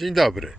Dzień dobry.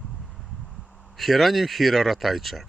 Hieronim Hiro Ratajczak.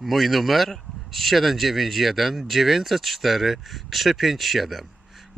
Mój numer 791 904 357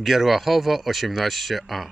Gierłachowo 18a.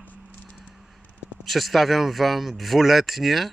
Przedstawiam Wam dwuletnie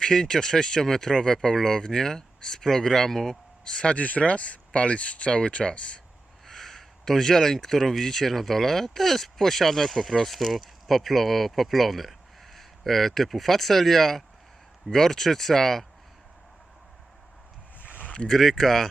5-6 metrowe paulownie z programu Sadzić raz, palić cały czas. Tą zieleń, którą widzicie na dole, to jest posiane po prostu poplo, poplony typu facelia, gorczyca, gryka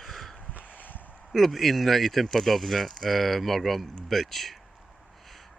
lub inne i tym podobne e, mogą być.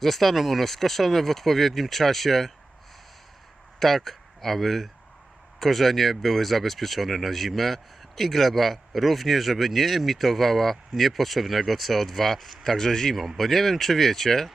Zostaną one skoszone w odpowiednim czasie, tak aby korzenie były zabezpieczone na zimę i gleba również, żeby nie emitowała niepotrzebnego CO2 także zimą. Bo nie wiem, czy wiecie,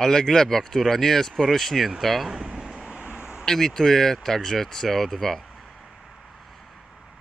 ale gleba, która nie jest porośnięta, emituje także CO2.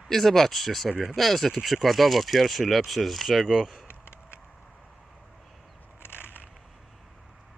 I zobaczcie sobie, wezmę tu przykładowo pierwszy lepszy z brzegu.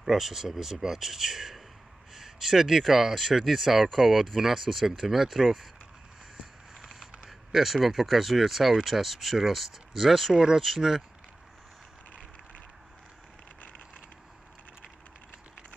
Proszę sobie zobaczyć. Średnika, średnica około 12 cm. Jeszcze Wam pokazuję cały czas przyrost zeszłoroczny.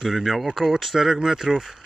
Który miał około 4 metrów.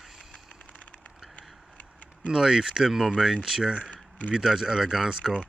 No i w tym momencie widać elegancko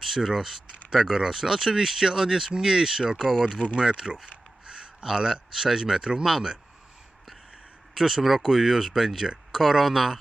przyrost tegoroczny. Oczywiście on jest mniejszy, około 2 metrów, ale 6 metrów mamy. W przyszłym roku już będzie korona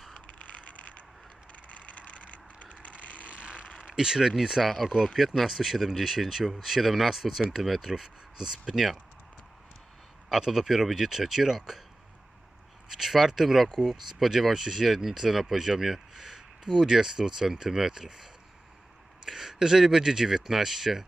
i średnica około 15-17 cm z pnia a to dopiero będzie trzeci rok. W czwartym roku spodziewam się średnicy na poziomie 20 cm. Jeżeli będzie 19,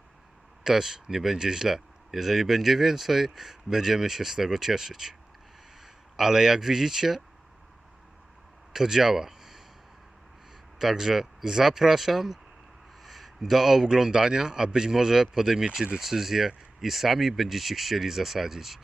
też nie będzie źle. Jeżeli będzie więcej, będziemy się z tego cieszyć. Ale jak widzicie, to działa. Także zapraszam do oglądania, a być może podejmiecie decyzję i sami będziecie chcieli zasadzić.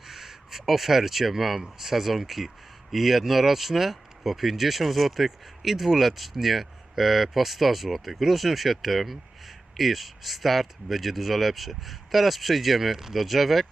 W ofercie mam sadzonki jednoroczne po 50 zł i dwuletnie e, po 100 zł. Różnią się tym, iż start będzie dużo lepszy. Teraz przejdziemy do drzewek,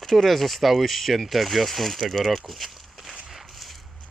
które zostały ścięte wiosną tego roku.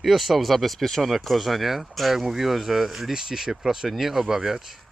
Już są zabezpieczone korzenie. Tak jak mówiłem, że liści się proszę nie obawiać.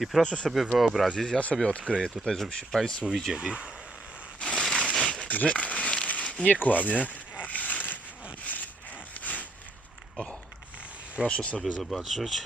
I proszę sobie wyobrazić, ja sobie odkryję tutaj, żebyście Państwo widzieli, że nie kłamie. O, proszę sobie zobaczyć.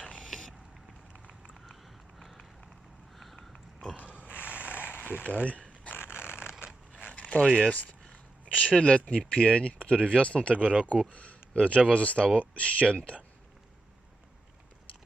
O, tutaj. To jest trzyletni pień, który wiosną tego roku e, drzewo zostało ścięte.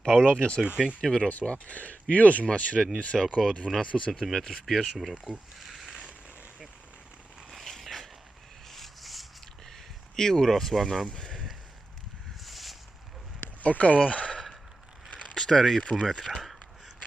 Paulownia sobie pięknie wyrosła. Już ma średnicę około 12 cm w pierwszym roku. I urosła nam około 4,5 metra.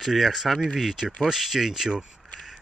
Czyli jak sami widzicie, po ścięciu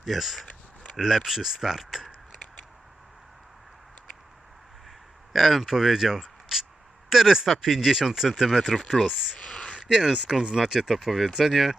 jest lepszy start. Ja bym powiedział 450 cm plus. Nie wiem skąd znacie to powiedzenie,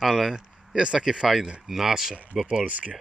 ale jest takie fajne, nasze, bo polskie.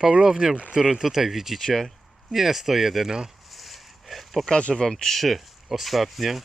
Paulownią, którą tutaj widzicie, nie jest to jedyna. Pokażę Wam trzy ostatnie.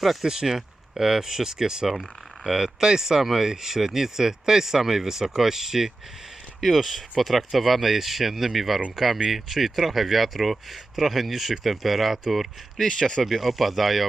Praktycznie e, wszystkie są e, tej samej średnicy, tej samej wysokości. Już potraktowane jesiennymi warunkami, czyli trochę wiatru, trochę niższych temperatur. Liścia sobie opadają,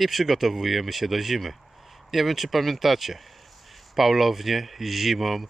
i przygotowujemy się do zimy. Nie wiem, czy pamiętacie, paulownie zimą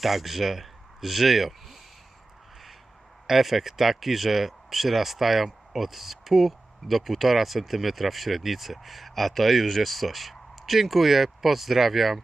także żyją. Efekt taki, że przyrastają od pół do 1,5 cm w średnicy, a to już jest coś. Dziękuję, pozdrawiam.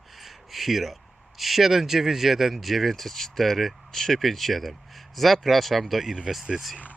Hiro 791 904 357. Zapraszam do inwestycji.